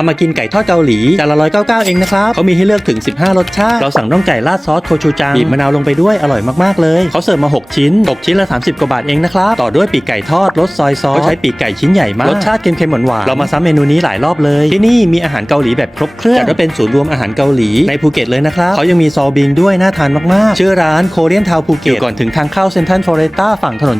ามากินไก่ทอดเกาหลีจานละร้อยเก้าเก้าเองนะครับเขามีให้เลือกถึง 15 รสชาติ เราสั่งน่องไก่ราดซอสโคชูจังบีบมะนาวลงไปด้วยอร่อยมากๆเลยเขาเสิร์ฟมา 6 ชิ้น ตกชิ้นละ 30 กว่าบาทเองนะครับต่อด้วยปีกไก่ทอดรสซอยซอสเขาใช้ปีกไก่ชิ้นใหญ่มากรสชาติเค็มๆหวานๆเรามาซ้ำเมนูนี้หลายรอบเลยที่นี่มีอาหารเกาหลีแบบครบเครื่องจัดว่าเป็นศูนย์รวมอาหารเกาหลีในภูเก็ตเลยนะครับเขายังมีซอบิงด้วยน่าทานมากๆชื่อร้านโคเรียนทาวภูเก็ตก่อนถึงทางเข้าเซ็นทรัลฟลอเรต้าฝั่งถนน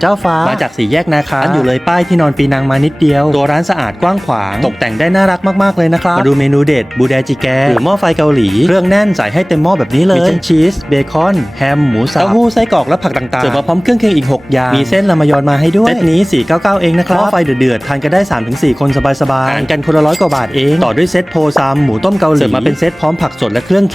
เจ้าฟ้ามาจากสี่แยกนาคาอยู่เลยป้ายที่นอนปีนังมานิดเดียว ตัวร้านสะอาดกว้างขวาง ตกแต่งได้น่ารักมากๆเลยนะครับ มาดูเมนูเด็ดบูแดจิแกหรือหม้อไฟเกาหลีเครื่องแน่นใส่ให้เต็มหม้อแบบนี้เลยมีเส้นชีสเบคอนแฮมหมูสับเต้าหู้ไส้กรอกและผักต่างๆเสิร์ฟมาพร้อมเครื่องเคียงอีก 6 อย่าง มีเส้นรามายอนมาให้ด้วยเซตนี้ 499 เองนะครับหม้อไฟเดือดๆทานกันได้ 3-4 คนสบายๆทานกันคนละร้อยกว่าบาทเองต่อด้วยเซตโพซามหมูต้มเกาหลีเสิร์ฟมาเป็นเซตพร้อมผักสดและเครื่องเ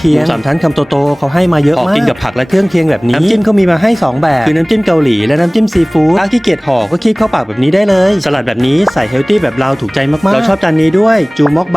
คียงหมูสามชั้นคำโตๆเขาให้มาเยอะมากกินกับผักและเครื่องเคียงแบบนี้น้ำจิ้มเขามีมาให้สองแบบคือน้ำจิ้มเกาหลีและน้ำจิ้มซีฟู้ดถ้าขี้เกียจห่อก็คีบเข้าปากแบบนี้ได้เลย สลัดแบบนี้ใส่เฮลตี้แบบเราถูกใจมากๆเราชอบจานนี้ด้วยจูมอกบะ